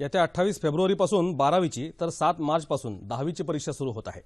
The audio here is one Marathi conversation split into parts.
येत्या अठ्ठावीस फेब्रुवारीपासून बारावीची तर सात मार्चपासून दहावीची परीक्षा सुरू होत आहे.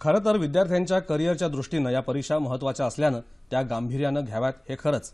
खरं तर विद्यार्थ्यांच्या करिअरच्या दृष्टीनं या परीक्षा महत्त्वाच्या असल्यानं त्या गांभीर्यानं घ्याव्यात हे खरंच.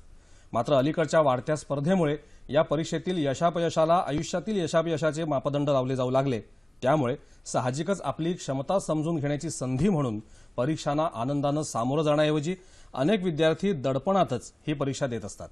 मात्र अलीकडच्या वाढत्या स्पर्धेमुळे या परीक्षेतील यशापयशाला आयुष्यातील यशापयशाचे मापदंड लावले जाऊ लागले. त्यामुळे साहजिकच आपली क्षमता समजून घेण्याची संधी म्हणून परीक्षांना आनंदानं सामोरं जाण्याऐवजी अनेक विद्यार्थी दडपणातच ही परीक्षा देत असतात.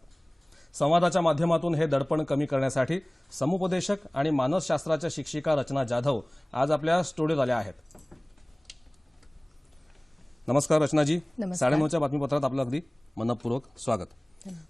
संवादाच्या माध्यमातून हे दडपण कमी करण्यासाठी समुपदेशक आणि मानसशास्त्राच्या शिक्षिका रचना जाधव आज आपल्या स्टुडिओत आल्या आहेत. नमस्कार रचनाजी. साडेनऊच्या बातमीपत्रात आपलं अगदी मनपूर्वक स्वागत.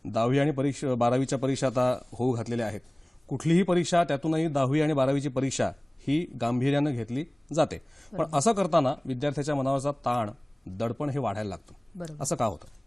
दहावी आणि परीक्षा बारावीच्या परीक्षा आता होऊ घातलेल्या आहेत. कुठलीही परीक्षा त्यातूनही दहावी आणि बारावीची परीक्षा ही गांभीर्यानं घेतली जाते. पण असं करताना विद्यार्थ्याच्या मनावरचा ताण दडपण हे वाढायला लागतं. असं का होतं?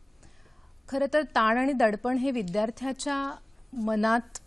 खरं तर ताण आणि दडपण हे विद्यार्थ्याच्या मनात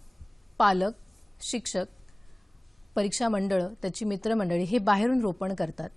पालक शिक्षक परीक्षा मंडळ त्याची मित्रमंडळी हे बाहेरून रोपण करतात.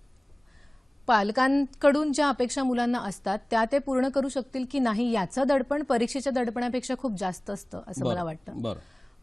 पालकांकडून ज्या अपेक्षा मुलांना असतात त्या ते पूर्ण करू शकतील की नाही याचं दडपण परीक्षेच्या दडपणापेक्षा खूप जास्त असतं असं मला वाटतं.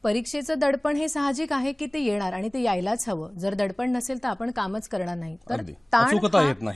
परीक्षेचं दडपण हे साहजिक आहे की ते येणार आणि ते यायलाच हवं. जर दडपण नसेल तर आपण कामच करणार नाही. तर. ताण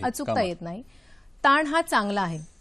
अचूकता. येत नाही. ताण हा चांगला आहे.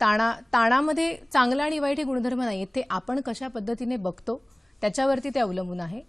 ताणा ताणामध्ये चांगला आणि वाईट हे गुणधर्म नाही ते आपण कशा पद्धतीने बघतो त्याच्यावरती ते अवलंबून आहे.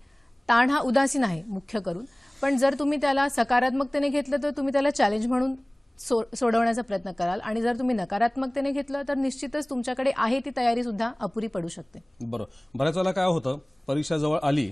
ताण हा उदासीन आहे मुख्य करून. पण जर तुम्ही त्याला सकारात्मकतेने घेतलं तर तुम्ही त्याला चॅलेंज म्हणून सो सोडवण्याचा प्रयत्न कराल. आणि जर तुम्ही नकारात्मकतेने घेतलं तर निश्चितच तुमच्याकडे आहे ती तयारी सुद्धा अपुरी पडू शकते. बरं. बऱ्याच वेळेला काय होतं परीक्षा जवळ आली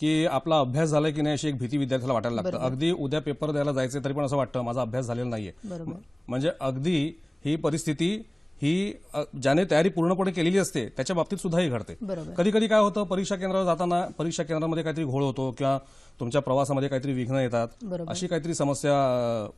की आपला अभ्यास झाला की नाही अशी एक भीती विद्यार्थ्याला वाटायला लागतं. अगदी उद्या पेपर द्यायला जायचे तरी पण असं वाटतं माझा अभ्यास झालेला नाहीये. बरोबर. म्हणजे अगदी ही परिस्थिती ही ज्याने तयारी पूर्णपणे केलेली असते त्याच्या बाबतीत सुद्धा ही घडते. कधी कधी काय होतं परीक्षा केंद्रावर जाताना परीक्षा केंद्रामध्ये काहीतरी घोळ होतो किंवा तुमच्या प्रवासामध्ये काहीतरी विघ्न येतात अशी काहीतरी समस्या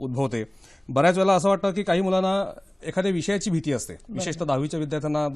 उद्भवते. बऱ्याच वेळेला असं वाटतं की काही मुलांना एखाद्या विषयाची भीती असते. विशेषतः दहावीच्या विद्यार्थ्यांना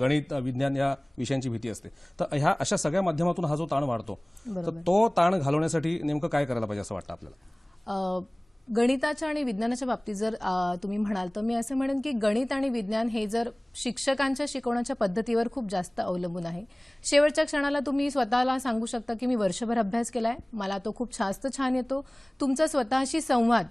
गणित विज्ञान या विषयांची भीती असते. तर ह्या अशा सगळ्या माध्यमातून हा जो ताण वाढतो तर तो ताण घालवण्यासाठी नेमकं काय करायला पाहिजे असं वाटतं आपल्याला? गणिताच्या आणि विज्ञानाच्या बाबतीत जर तुम्ही म्हणाल तर मी असं म्हणेन की गणित आणि विज्ञान हे जर शिक्षकांच्या शिकवण्याच्या पद्धतीवर खूप जास्त अवलंबून आहे. शेवटच्या क्षणाला तुम्ही स्वतःला सांगू शकता की मी वर्षभर अभ्यास केलाय मला तो खूप जास्त छान येतो. तुमचा स्वतःशी संवाद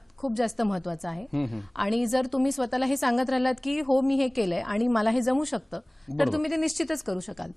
खूप जास्त महत्त्वाचा आहे. आणि जर तुम्ही स्वतःला हे सांगत राहिलात की हो मी हे केलंय आणि मला हे जमू शकतं तर तुम्ही ते निश्चितच करू शकाल.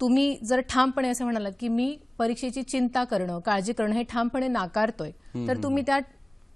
तुम्ही जर ठामपणे असं म्हणालात की मी परीक्षेची चिंता करणं काळजी करणं हे ठामपणे नाकारतोय तर तुम्ही त्या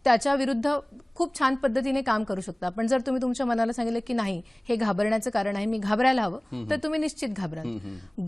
त्याच्या विरुद्ध खूप छान पद्धतीने काम करू शकता. पण जर तुम्ही तुमच्या मनाला सांगितलं की नाही हे घाबरण्याचं कारण आहे मी घाबरायला हवं तर तुम्ही निश्चित घाबराल.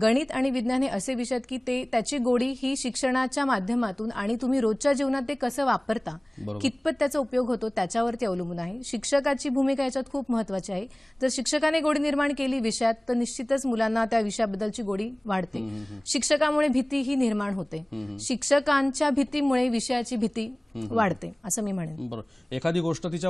गणित आणि विज्ञान हे असे विषय आहेत की ते त्याची गोडी ही शिक्षणाच्या माध्यमातून आणि तुम्ही रोजच्या जीवनात ते कसं वापरता. कितपत त्याचा उपयोग होतो त्याच्यावरती अवलंबून आहे. शिक्षकाची भूमिका याच्यात खूप महत्वाची आहे. जर शिक्षकाने गोडी निर्माण केली विषयात तर निश्चितच मुलांना त्या विषयाबद्दलची गोडी वाढते. शिक्षकामुळे भीती ही निर्माण होते. शिक्षकांच्या भीतीमुळे विषयाची भीती वाढते असं मी म्हणेन. बरोबर. एखादी गोष्ट तिच्या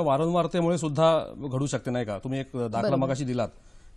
वारंवारतेमुळे सुद्धा घडू शकते नाही का? तुम्ही एक दाखला मगाशी दिलात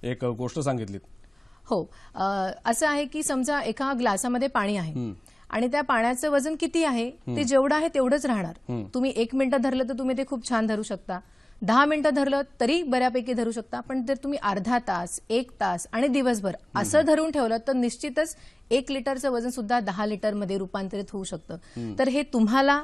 एक गोष्ट सांगितलीत. हो. असं आहे की समजा एका ग्लासामध्ये पाणी आहे आणि त्या पाण्याचं वजन किती आहे ते जेवढं आहे तेवढंच राहणार. तुम्ही एक मिनिटं धरलं तर तुम्ही ते खूप छान धरू शकता. दहा मिनिटं धरलं तरी बऱ्यापैकी धरू शकता पण जर तुम्ही अर्धा तास एक तास आणि दिवसभर असं धरून ठेवलं तर निश्चितच एक लिटरचं वजन सुद्धा दहा लिटरमध्ये रूपांतरित होऊ शकतं. तर हे तुम्हाला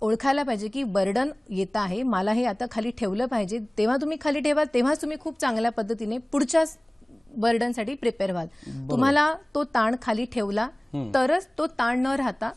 ओळखायला पाहिजे की बर्डन येत आहे मला हे आता खाली ठेवलं पाहिजे. तेव्हा तुम्ही खाली ठेवा तेव्हाच तुम्ही खूप चांगल्या पद्धतीने पुढच्या बर्डनसाठी प्रिपेअर व्हाल. तुम्हाला तो ताण खाली ठेवला तरच तो ताण न राहता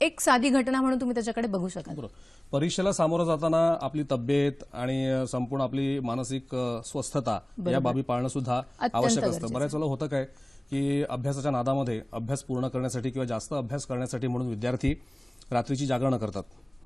एक साधी घटना म्हणून तुम्ही त्याच्याकडे बघू शकाल. बरोबर. परीक्षेला सामोरं जाताना आपली तब्येत आणि संपूर्ण आपली मानसिक स्वस्थता या बाबी पाळणं सुद्धा आवश्यक असतं. बऱ्याच वेळेला होतं काय की अभ्यासाच्या नादामध्ये अभ्यास पूर्ण करण्यासाठी किंवा जास्त अभ्यास करण्यासाठी म्हणून विद्यार्थी रात्रीची जागरणं करतात.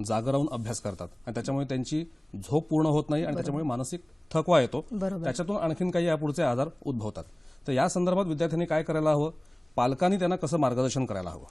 जागं राहून अभ्यास करतात. आणि त्याच्यामुळे त्यांची झोप पूर्ण होत नाही आणि त्याच्यामुळे मानसिक थकवा येतो. त्याच्यातून आणखीन काही यापुढचे आजार उद्भवतात. तर या संदर्भात विद्यार्थ्यांनी काय करायला हवं? पालकांनी त्यांना कसं मार्गदर्शन करायला हवं?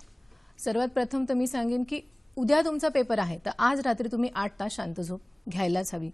सर्वात प्रथम तर मी सांगेन की उद्या तुमचा पेपर आहे तर आज रात्री तुम्ही आठ तास शांत झोप घ्यायलाच हवी.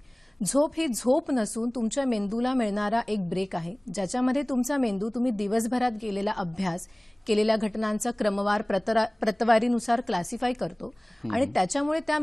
झोप ही झोप नसून तुमच्या मेंदूला मिळणारा एक ब्रेक आहे ज्याच्यामध्ये तुमचा मेंदू तुम्ही दिवसभरात गेलेला अभ्यास केलेल्या घटनांचा क्रमवार प्रतवारीनुसार क्लासिफाय करतो. आणि त्याच्यामुळे त्या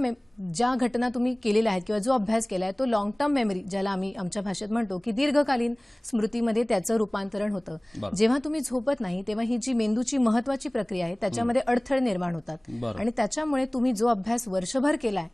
ज्या घटना तुम्ही केलेल्या आहेत किंवा जो अभ्यास केला आहे तो लॉंग टर्म मेमरी ज्याला आम्ही आमच्या भाषेत म्हणतो की दीर्घकालीन स्मृतीमध्ये त्याचं रूपांतरण होतं. जेव्हा तुम्ही झोपत नाही तेव्हा ही जी मेंदूची महत्वाची प्रक्रिया आहे त्याच्यामध्ये अडथळे निर्माण होतात. आणि त्याच्यामुळे तुम्ही जो अभ्यास वर्षभर केलाय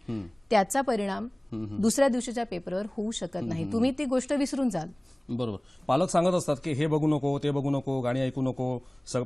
त्याचा परिणाम दुसऱ्या दिवशीच्या पेपरवर होऊ शकत नाही. तुम्ही ती गोष्ट विसरून जाल. बरोबर. पालक सांगत असतात की हे बघू नको ते बघू नको गाणी ऐकू नको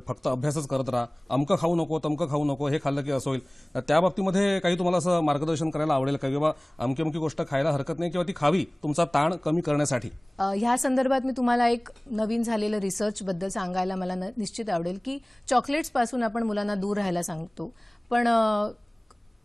फक्त अभ्यासच करत राहा. अमकं खाऊ नको तमकं खाऊ नको हे खाल्लं की असं होईल. तर त्या बाबतीमध्ये काही तुम्हाला असं मार्गदर्शन करायला आवडेल का? किंवा अमकी अमकी गोष्ट खायला हरकत नाही किंवा ती खावी तुमचा ताण कमी करण्यासाठी? ह्या संदर्भात मी तुम्हाला एक नवीन झालेलं रिसर्च बद्दल सांगायला मला न- निश्चित आवडेल की चॉकलेट्सपासून आपण मुलांना दूर राहायला सांगतो. पण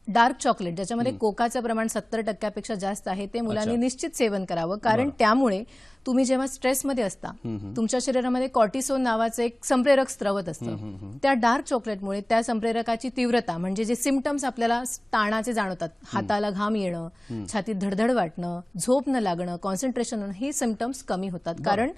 डार्क चॉकलेट ज्याच्यामध्ये कोकाचं प्रमाण सत्तर टक्क्यापेक्षा जास्त आहे ते मुलांनी निश्चित सेवन करावं. कारण त्यामुळे तुम्ही जेव्हा स्ट्रेसमध्ये असता तुमच्या शरीरामध्ये कॉर्टिसोन नावाचं एक संप्रेरक स्त्रवत असतं. त्या डार्क चॉकलेटमुळे त्या संप्रेरकाची तीव्रता म्हणजे जे सिमटम्स आपल्याला ताणाचे जाणवतात हाताला घाम येणं छातीत धडधड वाटणं झोप न लागणं कॉन्सन्ट्रेशन हे सिमटम्स कमी होतात. कारण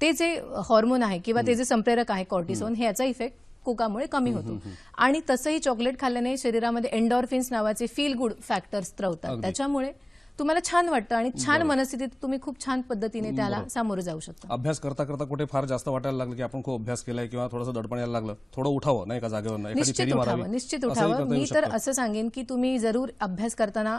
ते जे हॉर्मोन आहे किंवा ते जे संप्रेरक आहे कॉर्टिसोन हे याचा इफेक्ट कोकामुळे कमी होतो. आणि तसंही चॉकलेट खाल्ल्याने शरीरामध्ये एन्डॉर्फिन्स नावाचे फील गुड फॅक्टर्स स्त्रवतात त्याच्यामुळे तुम्हाला छान वाटतं आणि छान मनस्थितीत तुम्ही खूप छान पद्धतीने त्याला सामोरं जाऊ शकता. अभ्यास करता करता कुठे फार जास्त वाटायला लागलं की आपण खूप अभ्यास केलाय किंवा थोडंसं दडपण यायला लागलं थोडं उठावं नाही का जागेवर निश्चित उठावं निश्चित उठावं. मी तर. असं सांगेन की तुम्ही जरूर अभ्यास करताना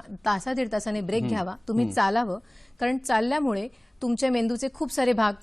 तासा दीड तासाने ब्रेक घ्यावा. तुम्ही चालावं. कारण चालल्यामुळे तुमच्या मेंदूचे खूप सारे भाग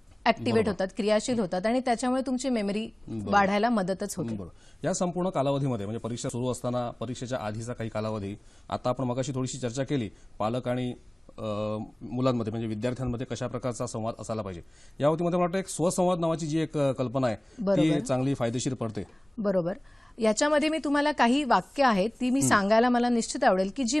ऍक्टिव्हेट होतात क्रियाशील होतात आणि त्याच्यामुळे तुमची मेमरी वाढायला मदतच होते. बरोबर. या संपूर्ण कालावधीमध्ये म्हणजे परीक्षा सुरू असताना परीक्षेच्या आधीचा काही कालावधी आता आपण मगाशी थोडीशी चर्चा केली पालक आणि मुलांमध्ये म्हणजे विद्यार्थ्यांमध्ये कशा प्रकारचा संवाद असायला पाहिजे. या बाबतीमध्ये मला वाटतं एक स्वसंवाद नावाची जी एक कल्पना आहे ती चांगली फायदेशीर पडते. बरोबर. याच्यामध्ये मी तुम्हाला काही वाक्य आहेत ती मी सांगायला मला निश्चित आवडेल की जी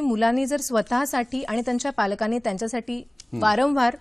मुलांनी जर स्वतःसाठी आणि त्यांच्या पालकांनी त्यांच्यासाठी वारंवार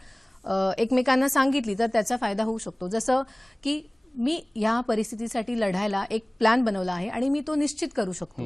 एकमेकांना सांगितली तर त्याचा फायदा होऊ शकतो. जसं की मी या परिस्थितीसाठी लढायला एक प्लॅन बनवला आहे आणि मी तो निश्चित करू शकतो.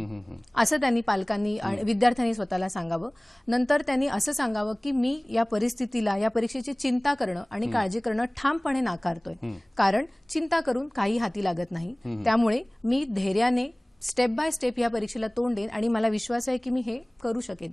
असं त्यांनी पालकांनी आणि विद्यार्थ्यांनी स्वतःला सांगावं. नंतर त्यांनी असं सांगावं की मी या परिस्थितीला या परीक्षेची चिंता करणं आणि काळजी करणं ठामपणे नाकारतोय. कारण चिंता करून काही हाती लागत नाही. त्यामुळे मी धैर्याने स्टेप बाय स्टेप या परीक्षेला तोंड देईन आणि मला विश्वास आहे की मी हे करू शकेन.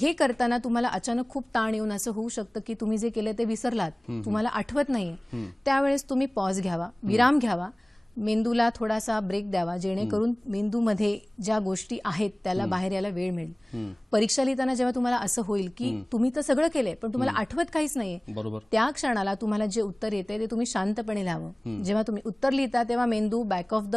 हे करताना तुम्हाला अचानक खूप ताण येऊन असं होऊ शकतं की तुम्ही जे केलं ते विसरलात. तुम्हाला आठवत नाही त्यावेळेस तुम्ही पॉज घ्यावा विराम घ्यावा. मेंदूला थोडासा ब्रेक द्यावा जेणेकरून मेंदूमध्ये ज्या गोष्टी आहेत त्याला बाहेर यायला वेळ मिळेल. परीक्षा लिहिताना जेव्हा तुम्हाला असं होईल की तुम्ही तर सगळं केलंय पण तुम्हाला आठवत काहीच नाहीये. बरोबर. त्या क्षणाला तुम्हाला जे उत्तर येते ते तुम्ही शांतपणे लिहावं. जेव्हा तुम्ही उत्तर लिहिता तेव्हा मेंदू बॅक ऑफ द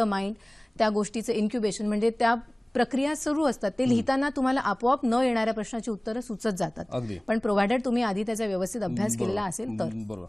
माइंड त्या गोष्टीचं इन्क्युबेशन म्हणजे त्या प्रक्रिया सुरू असतात. ते लिहिताना तुम्हाला आपोआप न येणाऱ्या प्रश्नाची उत्तरं सुचत जातात. अगदी. पण प्रोव्हायडेड तुम्ही आधी त्याचा व्यवस्थित अभ्यास केलेला असेल तर. बरोबर.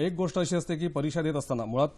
एक गोष्ट अशी असते की परीक्षा देत असताना मुळात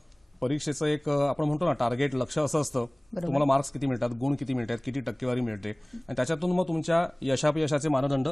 परीक्षेचं एक आपण म्हणतो ना टार्गेट लक्ष असं असतं. तुम्हाला मार्क्स किती मिळतात गुण किती मिळतात किती टक्केवारी मिळते आणि त्याच्यातून मग तुमच्या यशापयशाचे मानदंड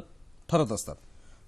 ठरत असतात.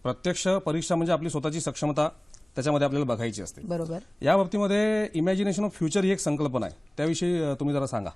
प्रत्यक्ष परीक्षा म्हणजे आपली स्वतःची सक्षमता त्याच्यामध्ये आपल्याला बघायची असते. बरोबर. या बाबतीमध्ये इमॅजिनेशन ऑफ फ्युचर ही एक संकल्पना आहे. त्याविषयी तुम्ही जरा सांगा.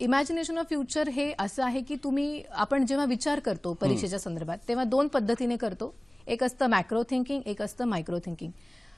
इमॅजिनेशन ऑफ फ्युचर हे असं आहे की तुम्ही आपण जेव्हा विचार करतो परीक्षेच्या संदर्भात तेव्हा दोन पद्धतीने करतो. एक असतं मॅक्रो थिंकिंग एक असतं मायक्रो थिंकिंग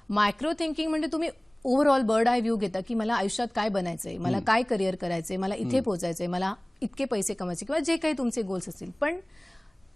मायक्रो थिंकिंग म्हणजे तुम्ही ओव्हरऑल बर्ड आय व्ह्यू घेता की मला आयुष्यात काय बनायचंय मला काय करिअर करायचंय मला इथे पोहोचायचंय मला इतके पैसे कमायचे किंवा जे काही तुमचे गोल्स असतील. पण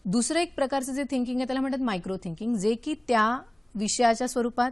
दुसरं एक प्रकारचं जे थिंकिंग आहे त्याला म्हणतात मायक्रो थिंकिंग जे की त्या विषयाच्या स्वरूपात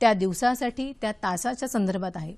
त्या दिवसासाठी त्या तासाच्या संदर्भात आहे.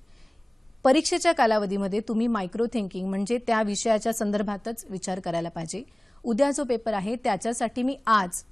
परीक्षेच्या कालावधीमध्ये तुम्ही मायक्रो थिंकिंग म्हणजे त्या विषयाच्या संदर्भातच विचार करायला पाहिजे. उद्या जो पेपर आहे त्याच्यासाठी मी आज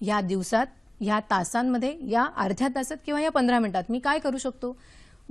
या दिवसात या तासांमध्ये या अर्ध्या तासात किंवा या पंधरा मिनिटात मी काय करू शकतो?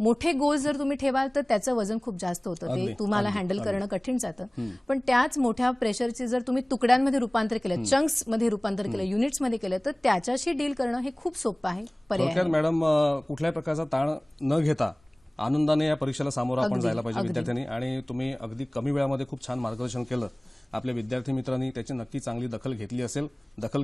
मोठे गोल्स जर तुम्ही ठेवाल तर त्याचं वजन खूप जास्त होतं. ते तुम्हाला हँडल. करणं कठीण जातं. पण त्याच मोठ्या प्रेशरचे जर तुम्ही तुकड्यांमध्ये रूपांतर केलं चंक्समध्ये रूपांतर केलं युनिट्समध्ये केलं तर त्याच्याशी डील करणं हे खूप सोपं आहे पर्याय मॅडम कुठल्याही प्रकारचा ताण न घेता आनंदाने या परीक्षेला सामोरं आपण जायला पाहिजे. विद्यार्थ्यांनी आणि तुम्ही अगदी कमी वेळामध्ये खूप छान मार्गदर्शन केलं. आपल्या विद्यार्थी मित्रांनी त्याची नक्की चांगली दखल घेतली असेल दखल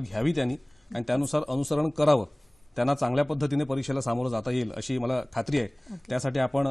घ्यावी त्यांनी. आणि त्यानुसार अनुसरण करावं. त्यांना चांगल्या पद्धतीने परीक्षेला सामोरं जाता येईल अशी मला खात्री आहे. त्यासाठी आपण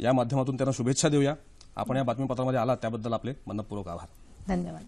या माध्यमातून त्यांना शुभेच्छा देऊया. आपण या बातमीपत्रामध्ये आलात त्याबद्दल आपले मनपूर्वक आभार. धन्यवाद.